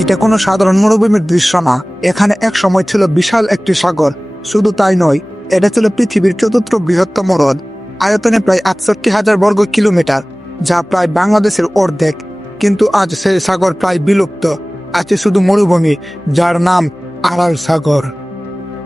এটা কোনো সাধারণ মরুভূমির দৃশ্য না? এখানে এক সময় ছিল বিশাল একটি সাগর। শুধু তাই নয়, এটা ছিল পৃথিবীর চতুর্থ বৃহত্তম হ্রদ। আয়তনে প্রায় আটষট্টি হাজার বর্গ কিলোমিটার, যা প্রায় বাংলাদেশের অর্ধেক। কিন্তু আজ সেই সাগর প্রায় বিলুপ্ত। আছে শুধু মরুভূমি, যার নাম আড়াল সাগর।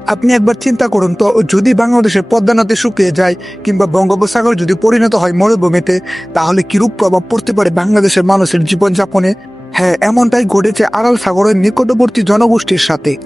আপনি একবার চিন্তা করুন তো, যদি বাংলাদেশের পদ্মা নদী শুকিয়ে যায় কিংবা বঙ্গোপসাগর যদি পরিণত হয় মরুভূমিতে, তাহলে কিরূপ প্রভাব পড়তে পারে বাংলাদেশের মানুষের জীবনযাপনে? হ্যাঁ এমনটাই ঘটেছে আড়াল সাগরের নিকটবর্তী জনগোষ্ঠীর সাথে।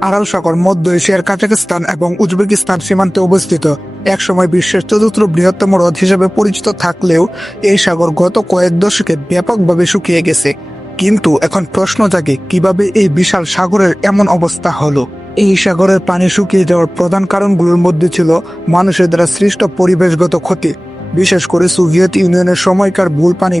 আড়াল সাগর মধ্য এশিয়ার কাজাকিস্তান এবং উজবেকিস্তান সীমান্তে অবস্থিত। একসময় বিশ্বের চতুর্থ বৃহত্তম হ্রদ হিসেবে পরিচিত থাকলেও এই সাগর গত কয়েক দশকে ব্যাপকভাবে শুকিয়ে গেছে। কিন্তু এখন প্রশ্ন জাগে, কীভাবে এই বিশাল সাগরের এমন অবস্থা হলো? এই সাগরের পানি শুকিয়ে যাওয়ার প্রধান কারণগুলোর মধ্যে ছিল মানুষের দ্বারা সৃষ্ট পরিবেশগত ক্ষতি, বিশেষ করে সোভিয়েত ইউনিয়নের সময়কার ভুল পানি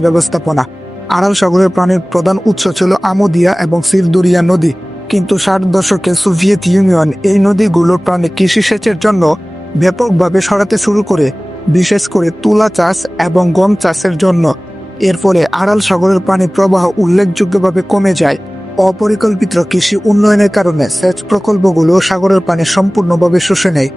ব্যবস্থাপনা। আড়াল সাগরের পানির প্রধান উৎস ছিল আমোদিয়া এবং সিরদুরিয়া নদী। কিন্তু ষাট দশকে সোভিয়েত ইউনিয়ন এই নদীগুলোর পানি কৃষি সেচের জন্য ব্যাপকভাবে সরাতে শুরু করে, বিশেষ করে তুলা চাষ এবং গম চাষের জন্য। এর ফলে আড়াল সাগরের পানি প্রবাহ উল্লেখযোগ্যভাবে কমে যায়। অপরিকল্পিত কৃষি উন্নয়নের কারণে সেচ প্রকল্পগুলো সাগরের পানি সম্পূর্ণভাবে শুষে নেয়।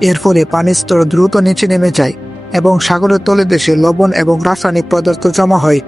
এর ফলে পানির স্তর দ্রুত নিচে নেমে যায় এবং সাগরের তলদেশে লবণ এবং রাসায়নিক পদার্থ জমা হয়।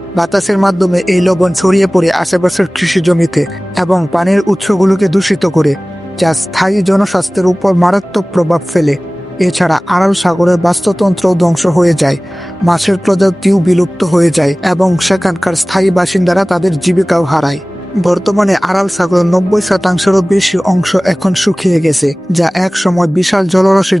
বাতাসের মাধ্যমে এই লবণ ছড়িয়ে পড়ে আশেপাশের কৃষি জমিতে এবং পানির উৎসগুলোকে দূষিত করে, যা স্থায়ী জনস্বাস্থ্যের উপর মারাত্মক প্রভাব ফেলে। এছাড়া আড়াল সাগরের বাস্তুতন্ত্রও ধ্বংস হয়ে যায়, মাছের প্রজাতিও বিলুপ্ত হয়ে যায় এবং সেখানকার স্থায়ী বাসিন্দারা তাদের জীবিকাও হারায়। বর্তমানে আড়াল সাগরের নব্বই শতাংশেরও বেশি অংশ এখন শুকিয়ে গেছে, যা এক সময় বিশাল জলরাশির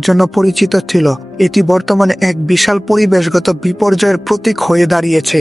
জন্য পরিচিত ছিল। এটি বর্তমানে এক বিশাল পরিবেশগত বিপর্যয়ের প্রতীক হয়ে দাঁড়িয়েছে।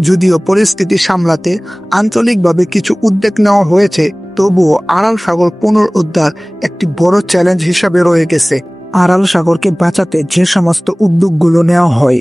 যদিও পরিস্থিতি সামলাতে আঞ্চলিকভাবে কিছু উদ্যোগ নেওয়া হয়েছে, তবুও আড়াল সাগর পুনরুদ্ধার একটি বড় চ্যালেঞ্জ হিসাবে রয়ে গেছে। আড়াল সাগরকে বাঁচাতে যে সমস্ত উদ্যোগগুলো নেওয়া হয়,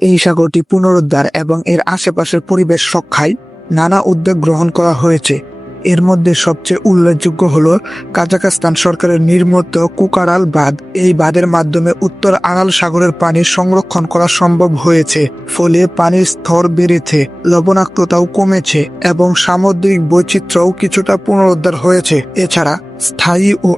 এই সাগরটি পুনরুদ্ধার এবং এর আশেপাশের পরিবেশ রক্ষায় নানা উদ্যোগ গ্রহণ করা হয়েছে। এর মধ্যে সবচেয়ে উল্লেখযোগ্য হল কাজাকস্তান সরকারের নির্মিত কুকারাল বাঁধ। এই বাঁধের মাধ্যমে উত্তর আড়াল সাগরের পানি সংরক্ষণ করা সম্ভব হয়েছে, ফলে পানির স্তর বেড়েছে, লবণাক্ততাও কমেছে এবং সামুদ্রিক বৈচিত্র্যও কিছুটা পুনরুদ্ধার হয়েছে। এছাড়া স্থায়ী ও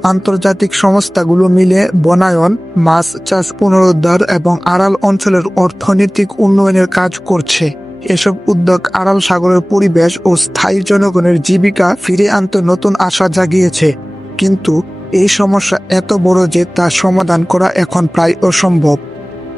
আন্তর্জাতিক সংস্থাগুলো মিলে বনায়ন, মাছ চাষ পুনরুদ্ধার এবং আড়াল অঞ্চলের অর্থনৈতিক উন্নয়নের কাজ করছে। এসব উদ্যোগ আরাল সাগরের পরিবেশ ও স্থায়ী জনগণের জীবিকা ফিরে আনতে নতুন আশা জাগিয়েছে। কিন্তু এই সমস্যা এত বড় যে তা সমাধান করা এখন প্রায় অসম্ভব।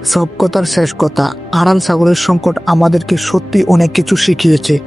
সব কথার শেষ কথা, আড়াল সাগরের সংকট আমাদেরকে সত্যি অনেক কিছু শিখিয়েছে।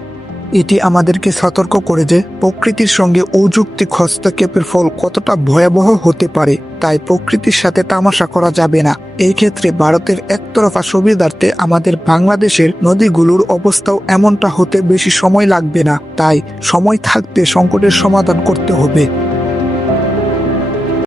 এটি আমাদেরকে সতর্ক করে যে প্রকৃতির সঙ্গে অযৌক্তিক হস্তক্ষেপের ফল কতটা ভয়াবহ হতে পারে, তাই প্রকৃতির সাথে তামাশা করা যাবে না। এই ক্ষেত্রে ভারতের একতরফা সুবিধার্থে আমাদের বাংলাদেশের নদীগুলোর অবস্থাও এমনটা হতে বেশি সময় লাগবে না, তাই সময় থাকতে সংকটের সমাধান করতে হবে।